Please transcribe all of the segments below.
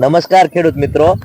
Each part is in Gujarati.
નમસ્કાર ખેડૂત મિત્રો.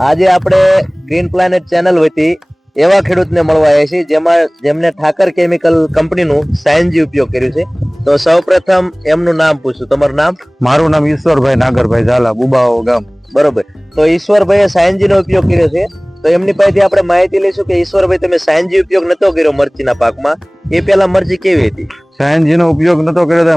આજે આપણે ગ્રીન પ્લાનેટ ચેનલ વતી એવા ખેડૂતને મળવા આવ્યા છીએ જેમાં જેમને ઠાકર કેમિકલ કંપનીનું સાયન્જી ઉપયોગ કર્યું છે. તો સૌપ્રથમ એમનું નામ પૂછું. તમારું નામ? મારું નામ ઈશ્વરભાઈ નાગરભાઈ ઝાલા બુબાઓ ગામ. બરોબર. તો ઈશ્વરભાઈએ સાયન્જીનો ઉપયોગ કર્યો છે. તો એમની પાસેથી આપણે માહિતી લઈશું કે ઈશ્વરભાઈ તમે સાયન્જી ઉપયોગ નતો કર્યો મરચીના પાકમાં. એ પેલા મરચી કેવી હતી? સાયન્જી નો ઉપયોગ નતો કર્યો તો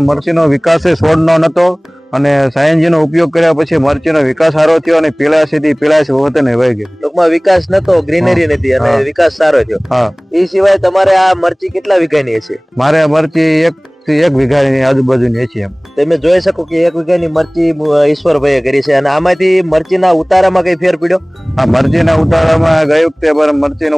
મરચીનો વિકાસ છોડનો નતો. અને સાયનજીનો ઉપયોગ કર્યા પછી મરચીનો વિકાસ સારો થયો અને પીળાશીથી પીળાશ વતને વહી ગઈ. ટૂંકમાં વિકાસ નતો ગ્રીનરી નથી અને વિકાસ સારો થયો. હા. એ સિવાય તમારે આ મરચી કેટલા વીઘાની હશે? મારે મરચી એક થી એક વીઘાની આજુબાજુની છે એમ. તમે જોઈ શકો કે એક વીઘાની મરચી ઈશ્વરભાઈએ કરી છે અને આમાંથી મરચીના ઉતારામાં કઈ ફેર પડ્યો? આ મરચીના ઉતારામાં ગઈ વખતે મરચીનો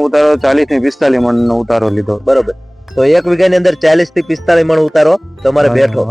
ઉતારો ચાલીસથી પિસ્તાલીસ મણનો ઉતારો લીધો. બરોબર. તો એક વીઘાની અંદર ચાલીસથી પિસ્તાલીસ મણ ઉતારો તમારે બેઠો.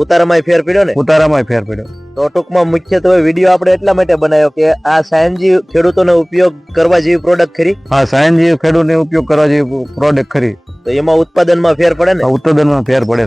ઉતારામાં ફેર પડ્યો ને? ઉતારામાં ફેર પડ્યો. તો ટૂંકમાં મુખ્યત્વે વીડિયો આપણે એટલા માટે બનાવ્યો કે આ સાયનજી ખેડૂતોને ઉપયોગ કરવા જેવી પ્રોડક્ટ ખરી. હા સાયનજી ખેડૂતને ઉપયોગ કરવા જેવી પ્રોડક્ટ ખરી. તો એમાં ઉત્પાદનમાં ફેર પડે ને? ઉત્પાદનમાં ફેર પડે.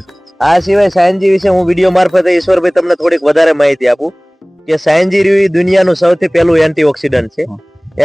આ સિવાય સાયનજી વિશે હું વીડિયો મારફતે ઈશ્વરભાઈ તમને થોડીક વધારે માહિતી આપું કે સાયનજી દુનિયાનું સૌથી પહેલું એન્ટીઓક્સિડન્ટ છે.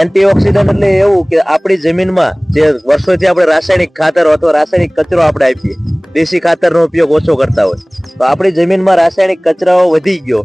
એન્ટીઓક્સિડન્ટ એટલે એવું કે આપણી જમીનમાં જે વર્ષોથી આપણે રાસાયણિક ખાતર અથવા રાસાયણિક કચરો આપણે આપીએ, દેશી ખાતરનો ઉપયોગ ઓછો કરતા હોય. તો આપણી જમીનમાં રાસાયણિક કચરાઓ વધી ગયો.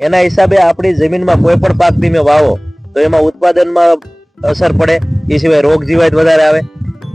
એના હિસાબે આપણી જમીનમાં કોઈ પણ પાક તમે વાવો, તો એમાં ઉત્પાદનમાં અસર પડે. એ સિવાય રોગ જીવાત વધારે આવે.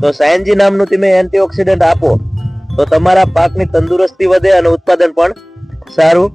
તો સાયન્જી નામનું તમે એન્ટીઓક્સિડન્ટ આપો, તો તમારા પાકની તંદુરસ્તી વધે અને ઉત્પાદન પણ સારું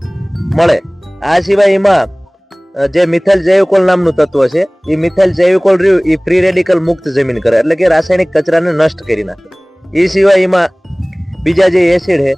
મળે. આ સિવાય એમાં જે મિથેલ જૈવિકોલ નામનું તત્વ છે એ મિથેલ જૈવિકોલ રહ્યું એ ફ્રી રેડિકલ મુક્ત જમીન કરે, એટલે કે રાસાયણિક કચરાને નષ્ટ કરી નાખે. એ સિવાય એમાં બીજા જે એસિડ છે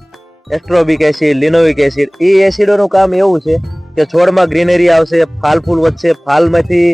એસ્ટ્રોબિક એસિડ લિનોવિક એસિડ એ એસિડોનું કામ એવું છે કે છોડમાં ગ્રીનરી આવશે, ફાલ ફૂલ વધશે, ફાલમાંથી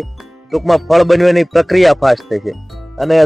ટૂંકમાં ફળ બનવાની પ્રક્રિયા ફાસ્ટ થઈ છે. અને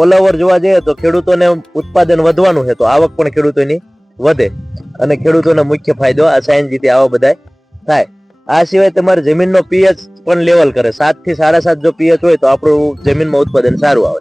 ઓલ ઓવર જોવા જઈએ તો ખેડૂતોને ઉત્પાદન વધવાનું છે, તો આવક પણ ખેડૂતોની વધે. અને ખેડૂતોને મુખ્ય ફાયદો આ સાયન્સથી આવા બધા થાય. આ સિવાય તમારે જમીનનો પીએચ પણ લેવલ કરે. સાતથી સાડા સાત જો પીએચ હોય તો આપણું જમીનમાં ઉત્પાદન સારું આવે.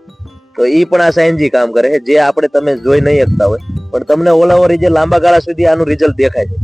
તો એ પણ આ સાયન્સી કામ કરે છે. જે આપણે તમે જોઈ નહીં શકતા હોય. પણ તમને ઓલાઓ રીતે જે લાંબા ગાળા સુધી આનું રિઝલ્ટ દેખાય છે.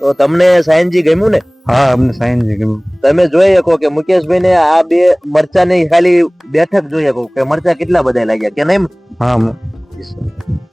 તો તમને સાયન્સી ગમ્યું ને? હા અમને સાયન્જી ગમ્યું. તમે જોઈ શકો કે મુકેશભાઈ ને આ બે મરચા ની ખાલી બેઠક જોઈ શકો કે મરચા કેટલા બધા લાગ્યા કે નહીં? હા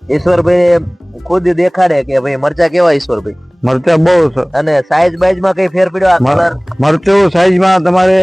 ઈશ્વરભાઈ ખુદ દેખાડે કે ભાઈ મરચા કેવા ઈશ્વરભાઈ? મરચા બહુ અને સાઈઝ બાઈઝમાં કઈ ફેર પડ્યો કલર મરચું સાઈઝમાં તમારે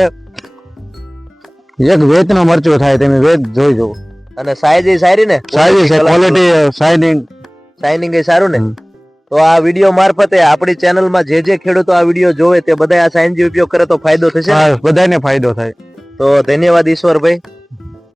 એક વેચનો મરચું થાય તમે વેત જોઈ જવો અને સાઈઝ એ સારી ને? સાઈઝ છે ક્વોલિટી શાઇનિંગ શાઇનિંગ એ સારું ને? તો આ વીડિયો મારફતે આપણી ચેનલમાં જે જે ખેડૂતો આ વીડિયો જોવે તે બધા આ સાયન્સી ઉપયોગ કરે તો ફાયદો થશે ને? બધાને ફાયદો થાય. તો ધન્યવાદ ઈશ્વરભાઈ.